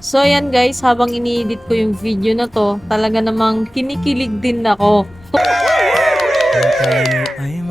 So ayan guys, habang ini-edit ko yung video na to, talaga namang kinikilig din ako.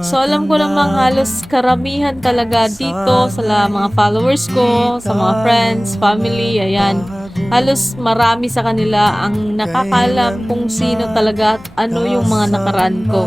So alam ko namang halos karamihan talaga dito sa mga followers ko, sa mga friends, family, ayan. Halos marami sa kanila ang nakakalam kung sino talaga at ano yung mga nakaraan ko.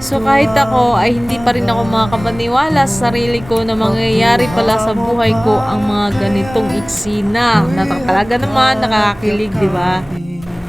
So kahit ako ay hindi pa rin ako makakapaniwala sa sarili ko na mangyayari pala sa buhay ko ang mga ganitong eksena. Na naman nakakakilig, di ba?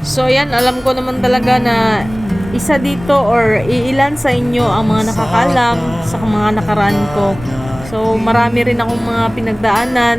So ayan, alam ko naman talaga na isa dito or iilan sa inyo ang mga nakakalam sa mga nakaraan ko. So marami rin akong mga pinagdaanan.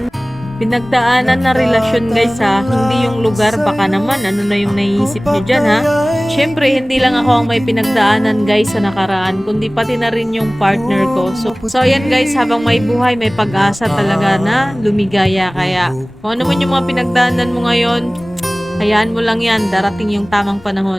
Pinagdaanan na relasyon guys ha, hindi yung lugar baka naman ano na yung naiisip nyo dyan ha. Siyempre, hindi lang ako ang may pinagdaanan guys sa nakaraan, kundi pati na rin yung partner ko. So, so ayan guys, habang may buhay, may pag-asa talaga na lumigaya. Kaya kung ano man yung mga pinagdaanan mo ngayon, hayaan mo lang yan, darating yung tamang panahon.